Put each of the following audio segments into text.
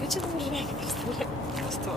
Я что-то уже реально представляю. Просто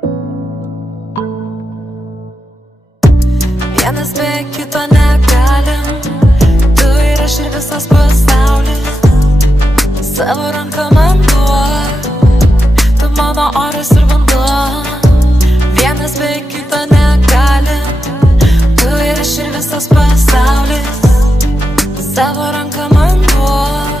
Savo ranką man duok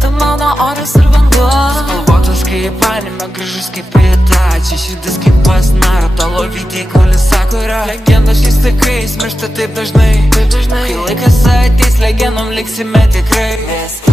Tu mano oras ir vanduo. Spalvotas kaip anime, gražus kaip pėdačiai Širdis kaip pas Naruto, lovytė koli sakura Legenda šiais laikais miršta taip dažnai. Taip dažnai. Kai laikas ateis, legendom liksime tikrai. Mes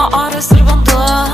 mano oras ir vanduo.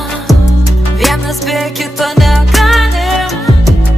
Vienas be kito negalim.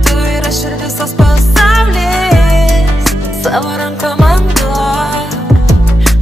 Tu ir aš ir visas pasaulis. Savo ranką man duok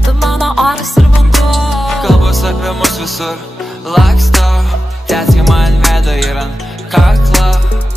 Tu mano oras ir vanduo. Kalbos apie mus visur laksto. Tėtskai man veda ir ant kaklo.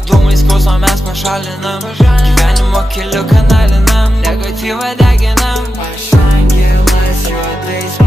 Dūmai skausmo mes pašalinam. Gyvenimo keliu kanalinam. Negatyvą deginam. Aš angelas juodais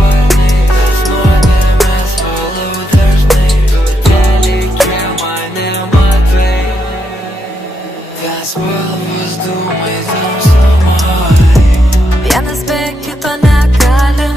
Vienas be kito negalim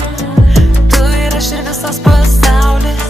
Tu ir aš ir visas pasaulis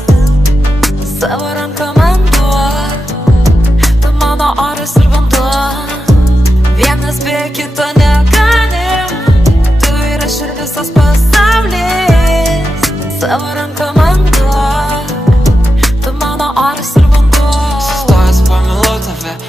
Savo ranką man duok Tu mano oras ir vanduo Vienas be kito negalim Tu ir aš ir visas pasaulis Savo ranką man duok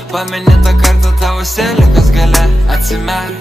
tave, paminėtą kartą tavo selikas gale Atsimerk,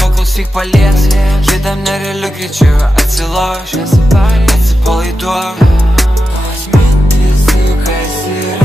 paklausyk palies. Žaidam nerealiu greičiu, atsiloš Atsipalaiduok. Tos mintis sukasi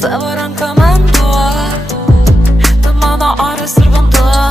Savo ranką man duok Tu mano oras ir vanduo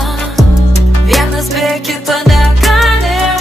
Vienas be kito negalim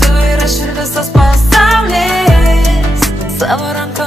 Tu ir aš ir visas pasaulis Savo ranką